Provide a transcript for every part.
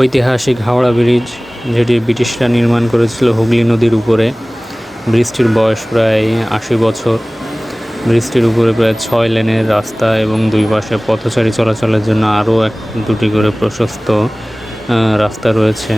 ঐতিহাসিক হাওড়া ব্রিজ, যেটি ব্রিটিশরা নির্মাণ করেছিল হুগলি নদীর উপরে। ব্রিজটির বয়স প্রায় আশি বছর। ব্রিজটির উপরে প্রায় ছয় লেনের রাস্তা এবং দুই পাশে পথচারী চলাচলের জন্য আরও এক, দুটি করে প্রশস্ত রাস্তা রয়েছে।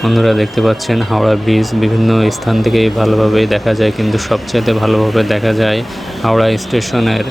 বন্ধুরা দেখতে পাচ্ছেন হাওড়া ব্রিজ বিভিন্ন স্থান থেকেই ভালোভাবেই দেখা যায়, কিন্তু সবচেয়ে ভালোভাবে দেখা যায় হাওড়া স্টেশনের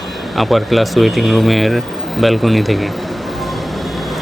আপার ক্লাস ওয়েটিং রুমের ব্যালকনি থেকে।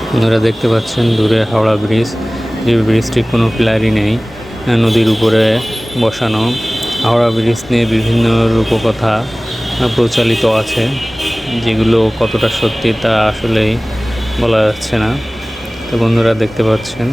আপনারা দেখতে পাচ্ছেন দূরে হাওড়া ব্রিজ। যে ব্রিজটির কোনো প্লারই নেই, নদীর উপরে বসানো। হাওড়া ব্রিজ নিয়ে বিভিন্ন রূপকথা প্রচলিত আছে, যেগুলো কতটা সত্যি তা আসলেই বলা যাচ্ছে না। তো বন্ধুরা দেখতে পাচ্ছেন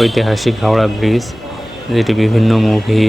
ঐতিহাসিক হাওড়া ব্রিজ, যেটি বিভিন্ন মুভি,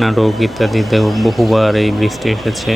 নাটক ইত্যাদিতে বহুবার এই ব্রিজটি এসেছে।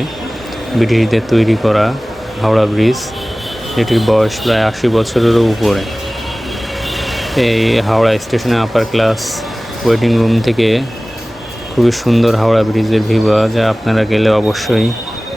ব্রিটিশদের তৈরি করা হাওড়া ব্রিজ। এটির বয়স প্রায় আশি বছরেরও উপরে। এই হাওড়া স্টেশনে আপার ক্লাস ওয়েটিং রুম থেকে খুবই সুন্দর হাওড়া ব্রিজের ভিউ যা আপনারা গেলে অবশ্যই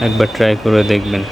একবার ট্রাই করে দেখবেন।